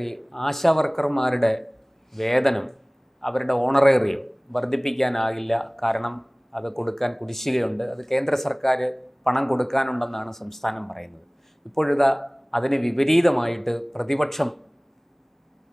ഈ ആശാവർക്കർമാരുടെ വേതനം അവരുടെ ഓണറേറിയം വർദ്ധിപ്പിക്കാനാകില്ല. കാരണം അത് കൊടുക്കാൻ കുടിശ്ശികയുണ്ട്. അത് കേന്ദ്ര സർക്കാർ പണം കൊടുക്കാനുണ്ടെന്നാണ് സംസ്ഥാനം പറയുന്നത്. ഇപ്പോഴിതാ അതിന് വിപരീതമായിട്ട് പ്രതിപക്ഷം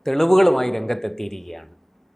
തെളിവുകളുമായി രംഗത്തെത്തിയിരിക്കുകയാണ്.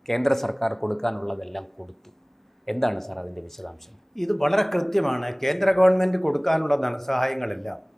കേന്ദ്ര സർക്കാർ കൊടുക്കാനുള്ളതെല്ലാം കൊടുത്തു. എന്താണ് സാർ അതിന്റെ വിശദാംശം? ഇത് വളരെ കൃത്യമാണ്. കേന്ദ്ര ഗവൺമെന്റ് കൊടുക്കാനുള്ള ധനസഹായങ്ങളെല്ലാം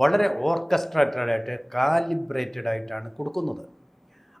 വളരെ ഓർക്കസ്ട്രേറ്റഡ് ആയിട്ട് കാലിബ്രേറ്റഡ് ആയിട്ടാണ് കൊടുക്കുന്നത്.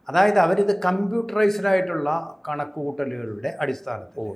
അതായത് അവരിത് കമ്പ്യൂട്ടറൈസ്ഡ് ആയിട്ടുള്ള കണക്കുകൂട്ടലുകളുടെ അടിസ്ഥാനത്തിൽ.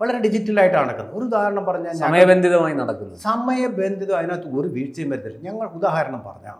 വളരെ ഡിജിറ്റലായിട്ടാണ് നടക്കുന്നത്. ഒരു ഉദാഹരണം പറഞ്ഞാൽ സമയബന്ധിതമായി നടക്കുന്നു സമയബന്ധിതം അതിനകത്ത് ഒരു വീഴ്ചയും വരുന്നില്ല. ഞങ്ങൾ ഉദാഹരണം പറഞ്ഞാൽ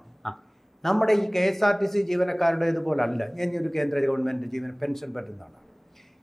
നമ്മുടെ ഈ K S R T C ജീവനക്കാരുടെ ഇതുപോലല്ല ഞാൻ ഒരു കേന്ദ്ര ഗവൺമെന്റ് ജീവന പെൻഷൻ പറ്റുന്നതാണ്.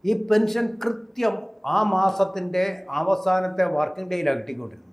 ഈ പെൻഷൻ കൃത്യം ആ മാസത്തിന്റെ അവസാനത്തെ വർക്കിംഗ് ഡേയിലാണ് കിട്ടിക്കൊണ്ടിരുന്നത്.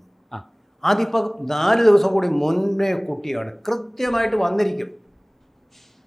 അതിപ്പോൾ നാല് ദിവസം കൂടി മുന്നേ കുട്ടിയാണ്. കൃത്യമായിട്ട് വന്നിരിക്കും.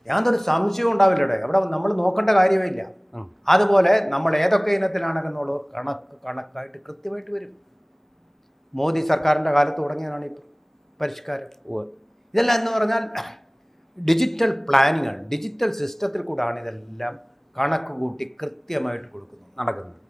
യാതൊരു സംശയവും ഉണ്ടാവില്ലടെ. അവിടെ നമ്മൾ നോക്കേണ്ട കാര്യമേ ഇല്ല. അതുപോലെ നമ്മൾ ഏതൊക്കെ ഇനത്തിലാണെന്നുള്ളത് കണക്ക് കണക്കായിട്ട് കൃത്യമായിട്ട് വരും. മോദി സർക്കാരിന്റെ കാലത്ത് തുടങ്ങിയതാണ് ഈ പരിഷ്കാരം. ഇതെല്ലാം എന്ന് പറഞ്ഞാൽ ഡിജിറ്റൽ പ്ലാനിങ് ആണ്. ഡിജിറ്റൽ സിസ്റ്റത്തിൽ കൂടാണ് ഇതെല്ലാം കണക്ക് കൂട്ടി കൃത്യമായിട്ട് കൊടുക്കുന്നത്. നടക്കുന്നത്.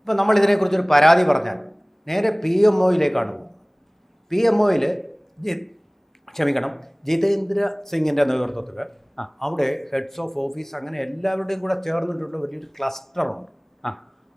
ഇപ്പം നമ്മൾ ഇതിനെക്കുറിച്ചൊരു പരാതി പറഞ്ഞാൽ നേരെ പി എം ഒയിലേക്കാണ് പോകുന്നത്. പി എം ഒയിൽ ക്ഷമിക്കണം ജിതേന്ദ്ര സിംഗിന്റെ നേതൃത്വത്തിൽ ആ. അവിടെ ഹെഡ്സ് ഓഫ് ഓഫീസ് അങ്ങനെ എല്ലാവരുടെയും കൂടെ ചേർന്നിട്ടുള്ള വലിയൊരു ക്ലസ്റ്ററുണ്ട് ആ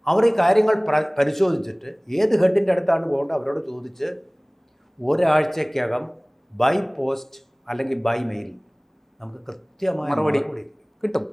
അവർ ഈ കാര്യങ്ങൾ പരിശോധിച്ചിട്ട് ഏത് ഹെഡിന്റെ അടുത്താണ് പോകേണ്ടത് അവരോട് ചോദിച്ച് ഒരാഴ്ചക്കകം ബൈ പോസ്റ്റ് അല്ലെങ്കിൽ ബൈ മെയിൽ നമുക്ക് കൃത്യമായ മറുപടി. മറുപടി കിട്ടും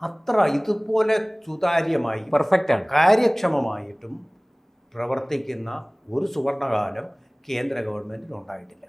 അത്ര ഇതുപോലെ സുതാര്യമായി പെർഫെക്റ്റ് ആണ് കാര്യക്ഷമമായിട്ടും പ്രവർത്തിക്കുന്ന ഒരു സുവർണകാലം കേന്ദ്ര ഗവൺമെന്റിന് ഉണ്ടായിട്ടില്ല.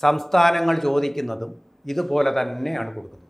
സംസ്ഥാനങ്ങൾ ചോദിക്കുന്നതും ഇതുപോലെ തന്നെയാണ് കൊടുക്കുന്നത്.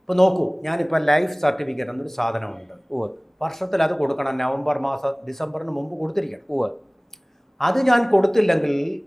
ഇപ്പോൾ നോക്കൂ ഞാനിപ്പോൾ ലൈഫ് സർട്ടിഫിക്കറ്റ് എന്നൊരു സാധനമുണ്ട്. ഓ വർഷത്തിൽ അത് കൊടുക്കണം നവംബർ മാസം ഡിസംബറിന് മുമ്പ് കൊടുത്തിരിക്കണം. ഓ അത് ഞാൻ കൊടുത്തില്ലെങ്കിൽ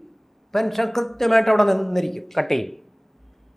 പെൻഷൻ കൃത്യമായിട്ട് അവിടെ നിന്നിരിക്കും. കട്ട് ചെയ്യും.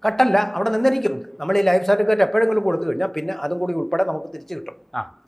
കട്ടല്ല അവിടെ നിന്നിരിക്കും. നമ്മൾ ഈ ലൈഫ് സർട്ടിഫിക്കറ്റ് എപ്പോഴെങ്കിലും കൊടുത്തു കഴിഞ്ഞാൽ പിന്നെ അതും കൂടി ഉൾപ്പെടെ നമുക്ക് തിരിച്ചു കിട്ടും. ആ.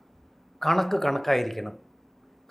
കണക്ക് കണക്കായിരിക്കണം.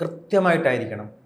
കൃത്യമായിട്ടായിരിക്കണം.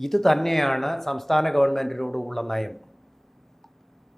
ഇത് തന്നെയാണ് സംസ്ഥാന ഗവൺമെന്റിനോടുള്ള നയം.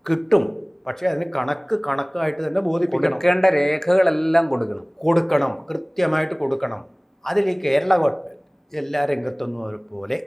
കിട്ടും. പക്ഷേ അതിന് കണക്ക് കണക്കായിട്ട് തന്നെ ബോധിപ്പിക്കണം. കൊടുക്കേണ്ട രേഖകളെല്ലാം കൊടുക്കണം. കൊടുക്കണം. കൃത്യമായിട്ട് കൊടുക്കണം. അതിൽ ഈ കേരള ഗവൺമെന്റ് എല്ലാ രംഗത്തൊന്നും പോലെ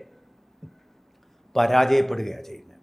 പരാജയപ്പെടുകയാണ് ചെയ്യുന്നത്.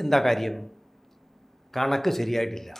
എന്താ കാര്യം? കണക്ക് ശരിയായിട്ടില്ല.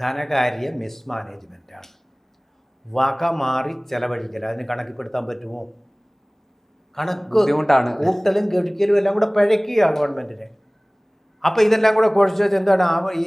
ധനകാര്യ മിസ്മാനേജ്മെന്റാണ് വക മാറി ചെലവഴിക്കൽ അതിന് കണക്കിപ്പെടുത്താൻ പറ്റുമോ? കണക്ക് ബുദ്ധിമുട്ടാണ്. കൂട്ടലും കെടുക്കലും എല്ലാം കൂടെ പഴക്കുക ഗവൺമെന്റിനെ അപ്പോൾ ഇതെല്ലാം കൂടെ കുഴച്ച് വെച്ച് എന്താണ്? ആ ഈ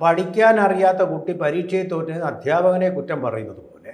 പഠിക്കാൻ അറിയാത്ത കുട്ടി പരീക്ഷയെ തോറ്റുന്ന അധ്യാപകനെ കുറ്റം പറയുന്നത് പോലെ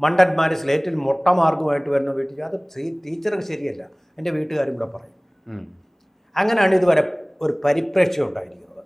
മണ്ടന്മാർ സ്ലേറ്റിൽ മുട്ട മാർഗമായിട്ട് വരുന്ന വീട്ടിൽ അത് ടീച്ചർക്ക് ശരിയല്ല. എന്റെ വീട്ടുകാരും കൂടെ പറയും. അങ്ങനെയാണ് ഇതുവരെ ഒരു പരിപ്രേക്ഷ്യം ഉണ്ടായിരിക്കുന്നത്.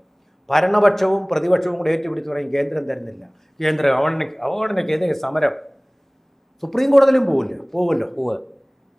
ഭരണപക്ഷവും പ്രതിപക്ഷവും കൂടെ ഏറ്റുപിടിച്ച് പറയും കേന്ദ്രം തരുന്നില്ല. കേന്ദ്രം അവഗണന അവഗണനയ്ക്കെതിരെ സമരം. സുപ്രീം കോടതിയിലും പോവില്ല. പോവുമല്ലോ. പോവുക.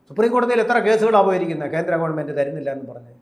സുപ്രീം കോടതിയിൽ എത്ര കേസുകളാണ് പോയിരിക്കുന്നത് കേന്ദ്ര ഗവൺമെന്റ് തരുന്നില്ല എന്ന് പറഞ്ഞ്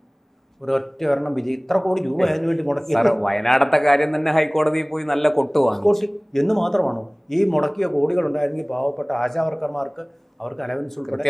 ഒരു ഒറ്റ ഒരെണ്ണം വിജയി ഇത്ര കോടി രൂപ അതിന് വേണ്ടി മുടക്കി. വയനാടത്തെ കാര്യം തന്നെ ഹൈക്കോടതിയിൽ പോയി നല്ല കൊട്ടു കോട്ടി. കോടി എന്ന് മാത്രമാണോ? ഈ മുടക്കിയ കോടികൾ ഉണ്ടായിരുന്നെങ്കിൽ പാവപ്പെട്ട ആശാവർക്കർമാർക്ക് അവർക്ക് അലവൻസ് ഉൾപ്പെടെ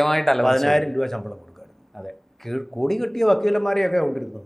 പതിനായിരം രൂപ ശമ്പളം കൊടുക്കാറുണ്ട് അതെ. കോടി കെട്ടിയ വക്കീലന്മാരെയൊക്കെ കൊണ്ടിരുന്നത്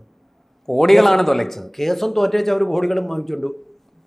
കോടികളാണ് തൊലച്ചത്. കേസും തോറ്റേച്ച് അവർ കോടികളും വാങ്ങിച്ചുകൊണ്ട്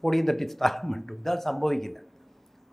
കോടിയും തട്ടി സ്ഥലം വിട്ടു. ഇതാണ് സംഭവിക്കുന്നത്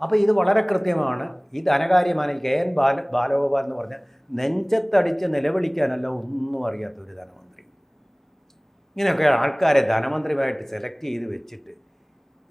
അപ്പോൾ ഇത് വളരെ കൃത്യമാണ്. ഈ ധനകാര്യമാണ് കെ എൻ ബാല ബാലഗോപാൽ എന്ന് പറഞ്ഞാൽ നെഞ്ചത്തടിച്ച് നിലവിളിക്കാനല്ല ഒന്നും അറിയാത്ത ഒരു ധനമന്ത്രി. ഇങ്ങനെയൊക്കെ ആൾക്കാരെ ധനമന്ത്രിയുമായിട്ട് സെലക്ട് ചെയ്ത് വെച്ചിട്ട്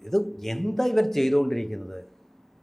ഇത് എന്താ ഇവർ ചെയ്തുകൊണ്ടിരിക്കുന്നത്?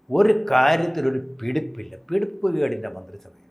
ഒരു കാര്യത്തിലൊരു പിടിപ്പില്ല. പിടിപ്പ് കേടിന്റെ മന്ത്രിസഭയിൽ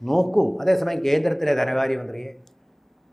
നോക്കൂ അതേസമയം കേന്ദ്രത്തിലെ ധനകാര്യമന്ത്രിയെ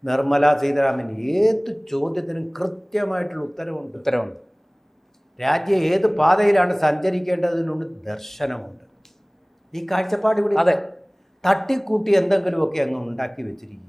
നിർമ്മല സീതാരാമൻ ഏത് ചോദ്യത്തിനും കൃത്യമായിട്ടുള്ള ഉത്തരവുണ്ട്. ഉത്തരവുണ്ട്. രാജ്യം ഏത് പാതയിലാണ് സഞ്ചരിക്കേണ്ടതിനുണ്ട് ദർശനമുണ്ട്. ഈ കാഴ്ചപ്പാട് ഇവിടെ അതെ. തട്ടിക്കൂട്ടി എന്തെങ്കിലുമൊക്കെ അങ്ങ് ഉണ്ടാക്കി വെച്ചിരിക്കുക.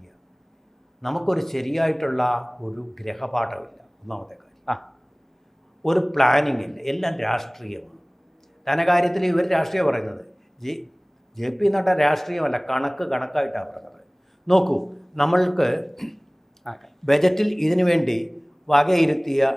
നമുക്കൊരു ശരിയായിട്ടുള്ള ഒരു ഗ്രഹപാഠമില്ല. ഒന്നാമത്തെ കാര്യം. ആ. ഒരു പ്ലാനിങ് ഇല്ല എല്ലാം രാഷ്ട്രീയമാണ്. ധനകാര്യത്തിൽ ഇവർ രാഷ്ട്രീയം പറയുന്നത്. ജി ജെ പി നട്ട രാഷ്ട്രീയമല്ല. കണക്ക് കണക്കായിട്ടാണ് പറഞ്ഞത് നോക്കൂ നമ്മൾക്ക്. ബജറ്റിൽ ഇതിനു വേണ്ടി വകയിരുത്തിയ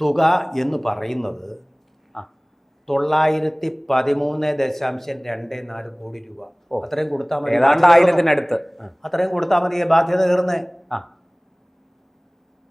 തുക എന്ന് പറയുന്നത്. തൊള്ളായിരത്തി പതിമൂന്ന് ദശാംശം രണ്ട് നാല് കോടി രൂപ. അത്രയും കൊടുത്താൽ മതി. ഏതാണ്ട് ആയിരത്തിനടുത്ത്. അത്രയും കൊടുത്താൽ മതി ബാധ്യത തീർന്നേ. ആ.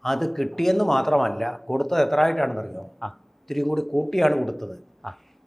അത് കിട്ടിയെന്ന് മാത്രമല്ല കൊടുത്തത് എത്രയായിട്ടാണെന്ന് അറിയോ ആ. ഇത്തിരി കൂടി കൂട്ടിയാണ് കൊടുത്തത്.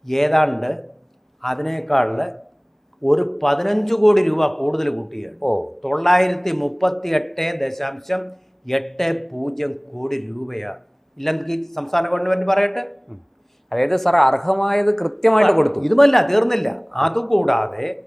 ഏതാണ്ട് അതിനേക്കാളിൽ ഒരു പതിനഞ്ച് കോടി രൂപ കൂടുതൽ കൂട്ടിയാണ്. ഓ. തൊള്ളായിരത്തി മുപ്പത്തി എട്ട് ദശാംശം എട്ട് പൂജ്യം കോടി രൂപയാണ്. ഇല്ലെങ്കിൽ സംസ്ഥാന ഗവൺമെന്റ് പറയട്ടെ. അതായത് സാർ അർഹമായത് കൃത്യമായിട്ട് കൊടുത്തു. ഇതുമല്ല തീർന്നില്ല. അതുകൂടാതെ.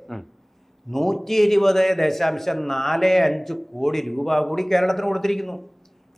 നൂറ്റി ഇരുപത് ദശാംശം നാല് അഞ്ച് കോടി രൂപ കൂടി കേരളത്തിന് കൊടുത്തിരിക്കുന്നു.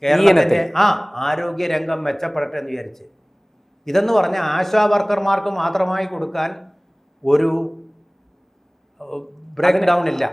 കേരളത്തിന്റെ ആ ആരോഗ്യ രംഗം മെച്ചപ്പെടട്ടെ എന്ന് വിചാരിച്ച്. ഇതെന്ന് പറഞ്ഞാൽ ആശാ വർക്കർമാർക്ക് മാത്രമായി കൊടുക്കാൻ ഒരു ബ്രേക്ക് ഡൗൺ ഇല്ല.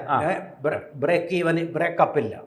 ബ്രേക്ക് ഈവൻ ബ്രേക്കപ്പ് ഇല്ല.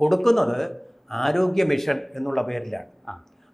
കൊടുക്കുന്നത് ആരോഗ്യ മിഷൻ എന്നുള്ള പേരിലാണ്.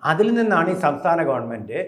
അതിൽ നിന്നാണ് ഈ സംസ്ഥാന ഗവൺമെന്റ്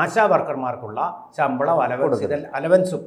ആശാ വർക്കർമാർക്കുള്ള ശമ്പളം അലവൻസ് അലവൻസും.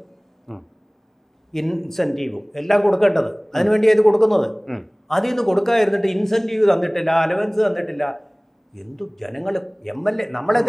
ഇൻസെന്റീവും എല്ലാം കൊടുക്കേണ്ടത്. അതിനുവേണ്ടിയാണ് ഇത് കൊടുക്കുന്നത്. അതിൽ നിന്ന് കൊടുക്കാതിരുന്നിട്ട് ഇൻസെന്റീവ് തന്നിട്ടില്ല അലവൻസ് തന്നിട്ടില്ല. എന്തു ജനങ്ങൾ എം എൽ എ നമ്മളെ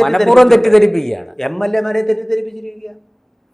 തെറ്റിദ്ധരിപ്പിക്കുകയാണ്. എം എൽ എമാരെ തെറ്റിദ്ധരിപ്പിച്ചിരിക്കുക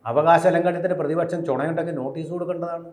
അവകാശ ലംഘനത്തിന് പ്രതിപക്ഷം ചുണയുണ്ടെങ്കിൽ നോട്ടീസ് കൊടുക്കേണ്ടതാണ്.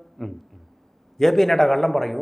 ജെ പി നഡ്ഡ കള്ളം പറയൂ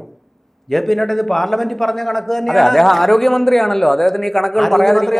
ജെ പി നഡ്ഡ ഇത് പാർലമെന്റിൽ പറഞ്ഞ കണക്ക് തന്നെയാണ്. അദ്ദേഹം ആരോഗ്യമന്ത്രിയാണല്ലോ. അദ്ദേഹത്തിന് ഈ കണക്കുകൾ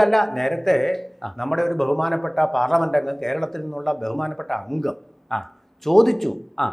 അല്ല നേരത്തെ നമ്മുടെ ഒരു ബഹുമാനപ്പെട്ട പാർലമെന്റ് അംഗം കേരളത്തിൽ നിന്നുള്ള ബഹുമാനപ്പെട്ട അംഗം ആ. ചോദിച്ചു. ആ.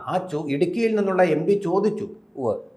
ഇടുക്കിയിൽ നിന്നുള്ള എം പി ചോദിച്ചു.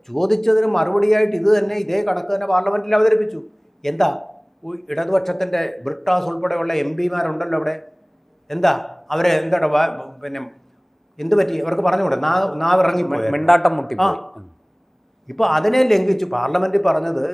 ചോദിച്ചതിന് മറുപടിയായിട്ട് ഇത് തന്നെ ഇതേ കണക്ക് തന്നെ പാർലമെന്റിൽ അവതരിപ്പിച്ചു. എന്താ? ഇടതുപക്ഷത്തിന്റെ ബ്രിട്ടാസ് ഉൾപ്പെടെയുള്ള എം പിമാരുണ്ടല്ലോ അവിടെ. എന്താ? അവരെ എന്താ പിന്നെ എന്ത് പറ്റി? അവർക്ക് പറഞ്ഞുകൂടെ? നാവ് ഇറങ്ങി മിണ്ടാട്ടം ഉം. ഇപ്പോൾ അതിനെ ലംഘിച്ചു. പാർലമെന്റിൽ പറഞ്ഞത്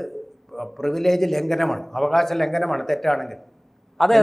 പ്രിവിലേജ് ലംഘനമാണ്. അവകാശ ലംഘനമാണ്. തെറ്റാണെങ്കിൽ. അതെ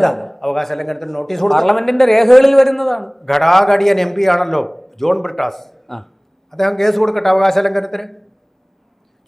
അവകാശ ലംഘനത്തിന് നോട്ടീസ് കൊടുത്തു. പാർലമെന്റിന്റെ രേഖകളിൽ വരുന്നതാണ്. ഘടാഘടിയൻ എം പി ആണല്ലോ ജോൺ ബ്രിട്ടാസ്. അദ്ദേഹം കേസ് കൊടുക്കട്ടെ അവകാശ ലംഘനത്തിന്?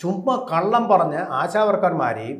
ചുമ്മാ കള്ളം പറഞ്ഞ് ആശാവർക്കർമാരെയും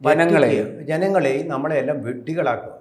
ജനങ്ങളെയും. ജനങ്ങളെയും നമ്മളെല്ലാം വെട്ടികളാക്കുക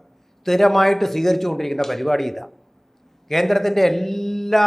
സ്ഥിരമായിട്ട് സ്വീകരിച്ചുകൊണ്ടിരിക്കുന്ന പരിപാടി ഇതാ. കേന്ദ്രത്തിന്റെ എല്ലാ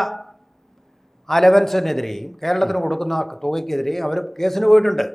അലവൻസിനെതിരെയും കേരളത്തിന് കൊടുക്കുന്ന തുകയ്ക്കെതിരെയും അവർ കേസിന് പോയിട്ടുണ്ട്.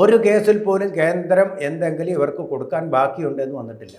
ഒരു കേസിൽ പോലും കേന്ദ്രം എന്തെങ്കിലും ഇവർക്ക് കൊടുക്കാൻ ബാക്കിയുണ്ടെന്ന് വന്നിട്ടില്ല.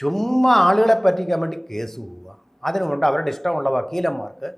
ചുമ്മാ ആളുകളെ പറ്റിക്കാൻ വേണ്ടി കേസ് പോവുക. അതിനുകൊണ്ട് അവരുടെ ഇഷ്ടമുള്ള വക്കീലന്മാർക്ക്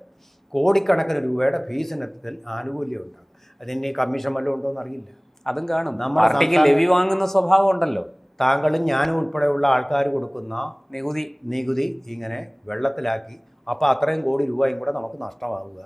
കോടിക്കണക്കിന് രൂപയുടെ ഫീസിനത്തിൽ ആനുകൂല്യം ഉണ്ടാകും. അതിന് കമ്മീഷൻ വല്ലതും ഉണ്ടോ എന്നറിയില്ല അതും കാണും. പാർട്ടിക്ക് ലവി വാങ്ങുന്ന സ്വഭാവം ഉണ്ടല്ലോ. താങ്കളും ഞാനും ഉൾപ്പെടെയുള്ള ആൾക്കാർ കൊടുക്കുന്ന നികുതി. നികുതി ഇങ്ങനെ വെള്ളത്തിലാക്കി അപ്പോൾ അത്രയും കോടി രൂപയും കൂടെ നമുക്ക് നഷ്ടമാവുക.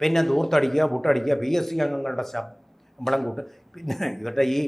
പിന്നെ ദൂർത്തടിക്കുക പുട്ടടിക്കുക പി എസ് സി അംഗങ്ങളുടെ ശമ്പളം കൂട്ട് പിന്നെ ഇവരുടെ ഈ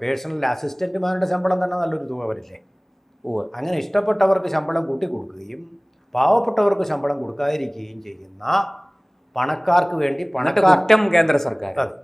പേഴ്സണൽ അസിസ്റ്റന്റുമാരുടെ ശമ്പളം തന്നെ നല്ലൊരു തുക വരില്ലേ? ഓ അങ്ങനെ ഇഷ്ടപ്പെട്ടവർക്ക് ശമ്പളം കൂട്ടി കൊടുക്കുകയും പാവപ്പെട്ടവർക്ക് ശമ്പളം കൊടുക്കാതിരിക്കുകയും ചെയ്യുന്ന പണക്കാർക്ക് വേണ്ടി പണക്കാറ്റം കേന്ദ്ര സർക്കാർ. അതെ.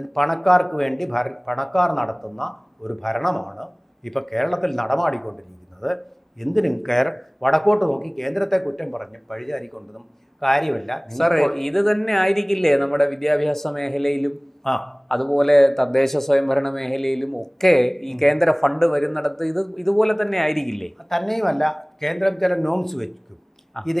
പണക്കാർക്ക് വേണ്ടി ഭര പണക്കാർ നടത്തുന്ന ഒരു ഭരണമാണ് ഇപ്പോൾ കേരളത്തിൽ നടമാടിക്കൊണ്ടിരിക്കുന്നത്. എന്തിനും കയർ വടക്കോട്ട് നോക്കി കേന്ദ്രത്തെ കുറ്റം പറഞ്ഞ് പഴിചാരിക്കൊണ്ടതും കാര്യമില്ല. സാറേ ഇത് തന്നെ ആയിരിക്കില്ലേ നമ്മുടെ വിദ്യാഭ്യാസ മേഖലയിലും ആ. അതുപോലെ തദ്ദേശ സ്വയംഭരണ മേഖലയിലും ഒക്കെ ഈ കേന്ദ്ര ഫണ്ട് വരുന്നിടത്ത് ഇത് ഇതുപോലെ തന്നെ ആയിരിക്കില്ലേ? തന്നെയുമല്ല കേന്ദ്രം ചില നോംസ് വെക്കും. ഇത്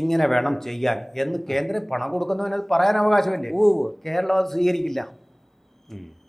ഇങ്ങനെ വേണം ചെയ്യാൻ എന്ന് കേന്ദ്രം പണം കൊടുക്കുന്നവനത് പറയാൻ അവകാശമില്ലേ? ഓ കേരളം അത് സ്വീകരിക്കില്ല.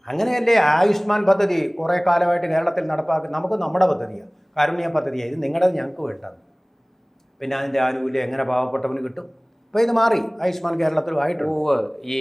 അങ്ങനെയല്ലേ ആയുഷ്മാൻ പദ്ധതി കുറേ കാലമായിട്ട് കേരളത്തിൽ നടപ്പാക്കി നമുക്ക് നമ്മുടെ പദ്ധതിയാണ് കാരുണ്യ പദ്ധതിയാണ്. ഇത് നിങ്ങളുടെ ഞങ്ങൾക്ക് വേണ്ടത്. പിന്നെ അതിന്റെ ആനുകൂല്യം എങ്ങനെ പാവപ്പെട്ടവന് കിട്ടും? അപ്പോൾ ഇത് മാറി ആയുഷ്മാൻ കേരളത്തിലും ആയിട്ടുണ്ട്. ഈ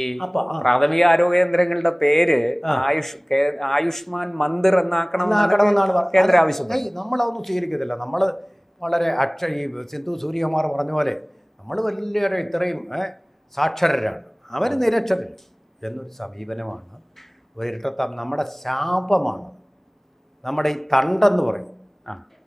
പ്രാഥമിക ആരോഗ്യ കേന്ദ്രങ്ങളുടെ പേര് ആയുഷ് ആയുഷ്മാൻ മന്ദിർ എന്നാക്കണം പറഞ്ഞത്. കേന്ദ്ര ആവശ്യം. നമ്മളതൊന്നും സ്വീകരിക്കത്തില്ല. നമ്മൾ വളരെ അക്ഷ ഈ സിന്ധു സൂര്യകുമാർ പറഞ്ഞ പോലെ നമ്മൾ വലിയൊരു ഇത്രയും സാക്ഷരരാണ്. അവർ നിരക്ഷരർ എന്നൊരു സമീപനമാണ് ഒരിട്ടത്തം നമ്മുടെ ശാപമാണ്. നമ്മുടെ ഈ തണ്ടെന്ന് പറയും.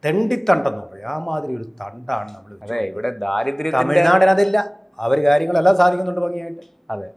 തെണ്ടിത്തണ്ടെന്ന് പറയും. ആ മാതിരി ഒരു തണ്ടാണ് നമ്മൾ അതെ ഇവിടെ ദാരിദ്ര്യത്തിന്റെ തമിഴ്നാടിന് അതില്ല. അവർ കാര്യങ്ങളെല്ലാം സാധിക്കുന്നുണ്ട് ഭംഗിയായിട്ട്. അതെ.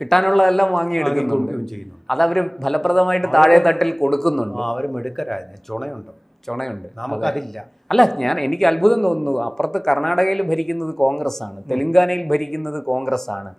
കിട്ടാനുള്ളതെല്ലാം വാങ്ങിയെടുക്കുന്നുണ്ട്. ചെയ്യുന്നുണ്ട്. അതവർ ഫലപ്രദമായിട്ട് താഴെ തട്ടിൽ കൊടുക്കുന്നുണ്ട്. അവർ മിടുക്കരായിരുന്നു ചുണയുണ്ട്. ചുണയുണ്ട്. നമുക്കതില്ല അല്ല ഞാൻ എനിക്ക് അത്ഭുതം തോന്നുന്നു. അപ്പുറത്ത് കർണാടകയിൽ ഭരിക്കുന്നത് കോൺഗ്രസ് ആണ് തെലങ്കാനയിൽ ഭരിക്കുന്നത് കോൺഗ്രസ് ആണ്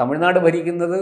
തമിഴ്നാട് ഭരിക്കുന്നത്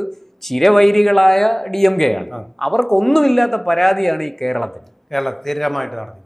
ചിരവൈരികളായ ഡി എം കെ ആണ്. അവർക്കൊന്നുമില്ലാത്ത പരാതിയാണ് ഈ കേരളത്തിൽ കേരളം സ്ഥിരമായിട്ട് നടത്തി.